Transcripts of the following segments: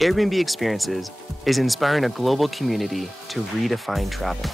Airbnb Experiences is inspiring a global community to redefine travel.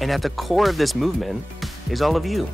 And at the core of this movement is all of you,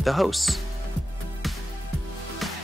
the hosts.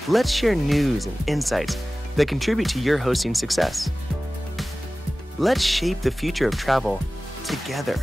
Let's share news and insights that contribute to your hosting success. Let's shape the future of travel together.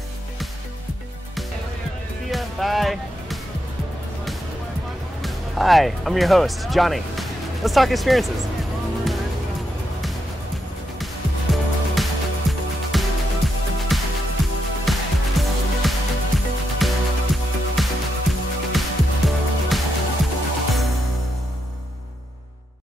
See ya. Bye. Hi, I'm your host, Johnny. Let's talk experiences.